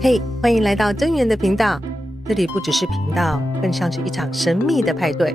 嘿，欢迎来到真源的频道。这里不只是频道，更像是一场神秘的派对。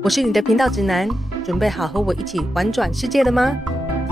我是你的频道指南，准备好和我一起玩转世界了吗？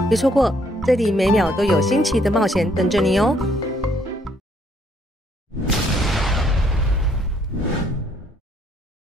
别错过，这里每秒都有新奇的冒险等着你哦。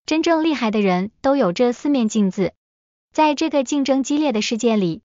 真正厉害的人都有这四面镜子，在这个竞争激烈的世界里，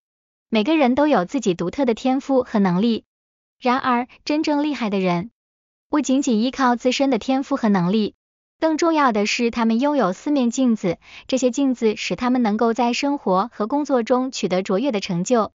每个人都有自己独特的天赋和能力。然而，真正厉害的人。不仅仅依靠自身的天赋和能力，更重要的是他们拥有四面镜子。这些镜子使他们能够在生活和工作中取得卓越的成就。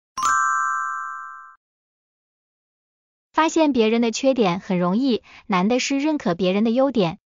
发现别人的缺点很容易，难的是认可别人的优点。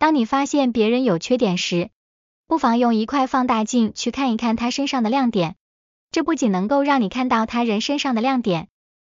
当你发现别人有缺点时，不妨用一块放大镜去看一看他身上的亮点。这不仅能够让你看到他人身上的亮点，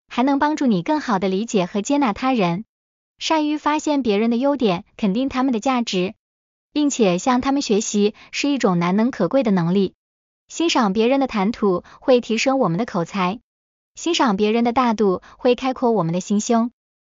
还能帮助你更好的理解和接纳他人。善于发现别人的优点，肯定他们的价值，并且向他们学习，是一种难能可贵的能力。欣赏别人的谈吐，会提升我们的口才；欣赏别人的大度，会开阔我们的心胸；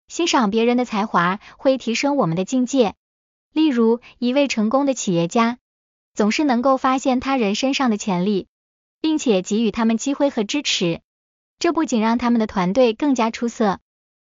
欣赏别人的才华，会提升我们的境界。例如，一位成功的企业家，总是能够发现他人身上的潜力，并且给予他们机会和支持。这不仅让他们的团队更加出色。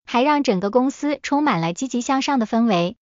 还让整个公司充满了积极向上的氛围。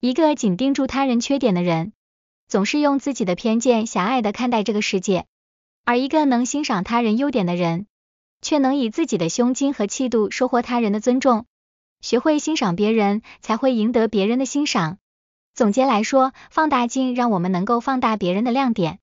一个紧盯住他人缺点的人，总是用自己的偏见狭隘的看待这个世界；而一个能欣赏他人优点的人，却能以自己的胸襟和气度收获他人的尊重。学会欣赏别人，才会赢得别人的欣赏。总结来说，放大镜让我们能够放大别人的亮点，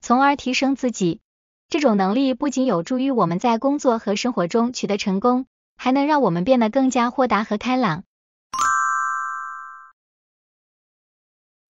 从而提升自己。这种能力不仅有助于我们在工作和生活中取得成功。还能让我们变得更加豁达和开朗。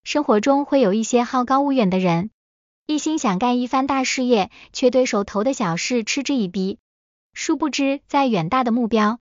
生活中会有一些好高骛远的人，一心想干一番大事业，却对手头的小事嗤之以鼻。殊不知，在远大的目标，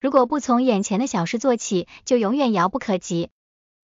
如果不从眼前的小事做起，就永远遥不可及。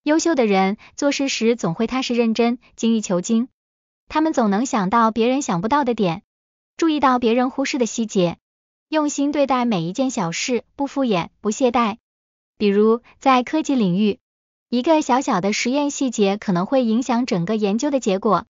优秀的人做事时总会踏实认真、精益求精，他们总能想到别人想不到的点，注意到别人忽视的细节。用心对待每一件小事，不敷衍，不懈怠。比如在科技领域，一个小小的实验细节可能会影响整个研究的结果，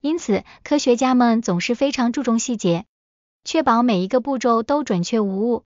因此科学家们总是非常注重细节，确保每一个步骤都准确无误。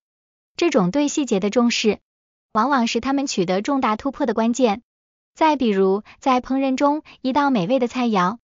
这种对细节的重视，往往是他们取得重大突破的关键。再比如在烹饪中，一道美味的菜肴，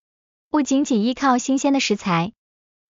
不仅仅依靠新鲜的食材。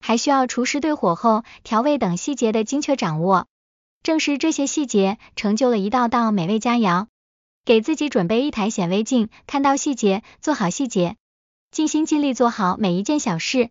还需要厨师对火候、调味等细节的精确掌握，正是这些细节成就了一道道美味佳肴。给自己准备一台显微镜，看到细节，做好细节，尽心尽力做好每一件小事，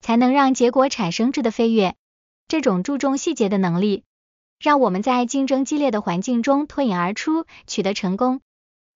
才能让结果产生质的飞跃。这种注重细节的能力，让我们在竞争激烈的环境中脱颖而出，取得成功。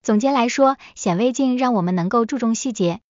总结来说，显微镜让我们能够注重细节，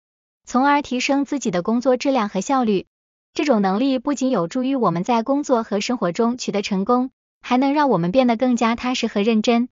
从而提升自己的工作质量和效率。这种能力不仅有助于我们在工作和生活中取得成功，还能让我们变得更加踏实和认真。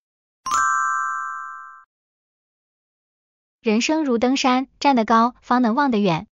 人生如登山，站得高方能望得远。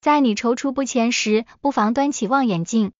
在你踌躇不前时，不妨端起望远镜，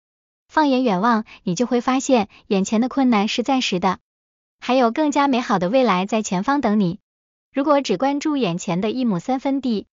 放眼远望，你就会发现眼前的困难是暂时的，还有更加美好的未来在前方等你。如果只关注眼前的一亩三分地，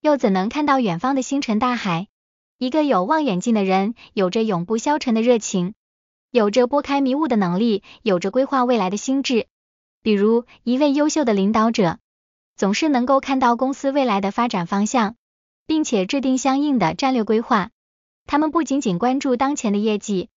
又怎能看到远方的星辰大海？一个有望远镜的人，有着永不消沉的热情，有着拨开迷雾的能力，有着规划未来的心智。比如，一位优秀的领导者，总是能够看到公司未来的发展方向，并且制定相应的战略规划。他们不仅仅关注当前的业绩，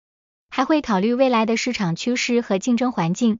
还会考虑未来的市场趋势和竞争环境。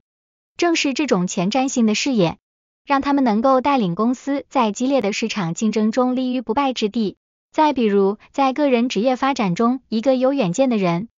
正是这种前瞻性的视野，让他们能够带领公司在激烈的市场竞争中立于不败之地。再比如，在个人职业发展中，一个有远见的人，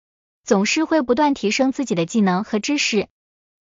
总是会不断提升自己的技能和知识，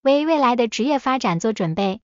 为未来的职业发展做准备。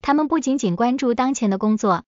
他们不仅仅关注当前的工作，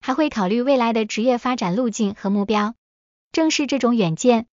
还会考虑未来的职业发展路径和目标。正是这种远见，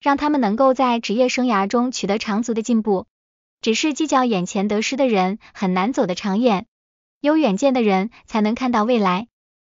让他们能够在职业生涯中取得长足的进步。只是计较眼前得失的人，很难走得长远。有远见的人，才能看到未来。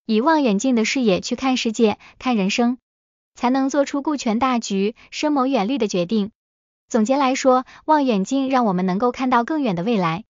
以望远镜的视野去看世界、看人生，才能做出顾全大局、深谋远虑的决定。总结来说，望远镜让我们能够看到更远的未来，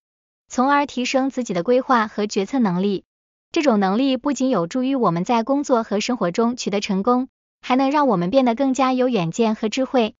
从而提升自己的规划和决策能力。这种能力不仅有助于我们在工作和生活中取得成功，还能让我们变得更加有远见和智慧。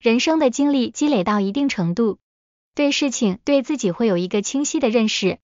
人生的经历积累到一定程度，对事情、对自己会有一个清晰的认识，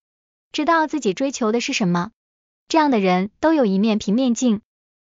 知道自己追求的是什么。这样的人都有一面平面镜，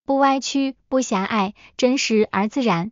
不歪曲、不狭隘，真实而自然。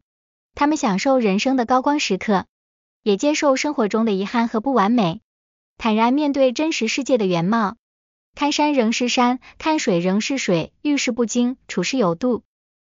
他们享受人生的高光时刻，也接受生活中的遗憾和不完美，坦然面对真实世界的原貌。看山仍是山，看水仍是水，遇事不惊，处事有度，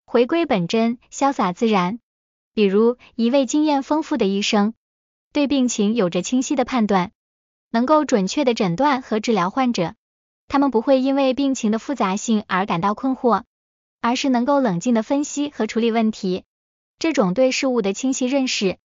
回归本真，潇洒自然。比如一位经验丰富的医生，对病情有着清晰的判断，能够准确的诊断和治疗患者。他们不会因为病情的复杂性而感到困惑，而是能够冷静的分析和处理问题。这种对事物的清晰认识，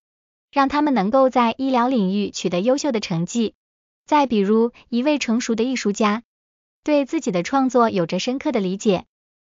让他们能够在医疗领域取得优秀的成绩。再比如一位成熟的艺术家。对自己的创作有着深刻的理解，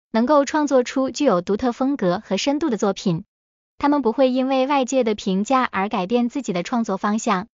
能够创作出具有独特风格和深度的作品。他们不会因为外界的评价而改变自己的创作方向，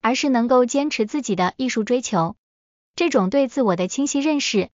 而是能够坚持自己的艺术追求。这种对自我的清晰认识，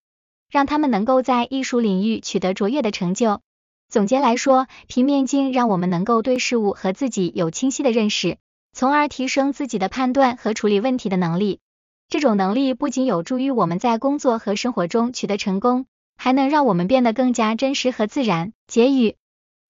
让他们能够在艺术领域取得卓越的成就。总结来说，平面镜让我们能够对事物和自己有清晰的认识，从而提升自己的判断和处理问题的能力。这种能力不仅有助于我们在工作和生活中取得成功，还能让我们变得更加真实和自然。结语：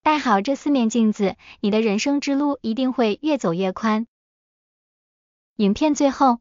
带好这四面镜子，你的人生之路一定会越走越宽。影片最后，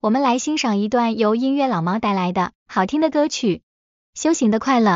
我们来欣赏一段由音乐老猫带来的好听的歌曲《修行的快乐》。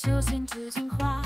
修行之精华，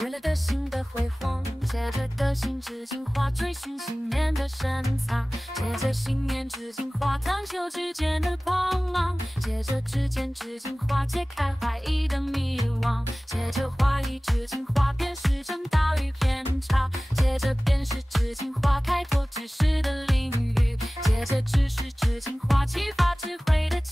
为了德行的辉煌；借着德行之精华，追寻信念的深藏；借着信念之精华，探求之间的光芒；借着之间之精华，解开怀疑的迷惘；借着怀疑之精华，辨识正道与偏差；借着辨识之精华，开拓知识的领域；借着知识之精华，启发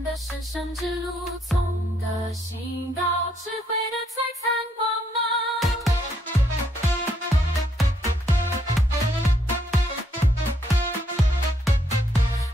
的神圣之路，从德行到智慧的璀璨光芒。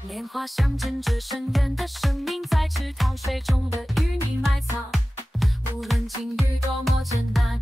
莲花象征着深远的生命，在池塘水中的淤泥埋藏。无论境遇多么艰难，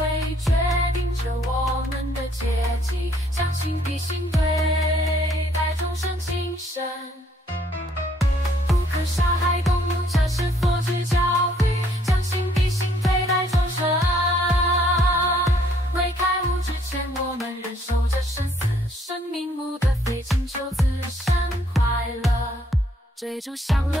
就像，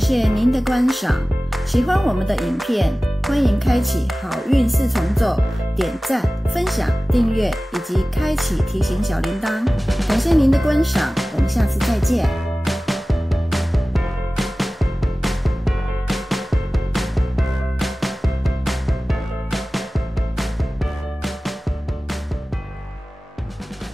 谢您的观赏，喜欢我们的影片，欢迎开启好运四重奏，点赞、分享、订阅以及开启提醒小铃铛。感谢您的观赏，我们下次再见。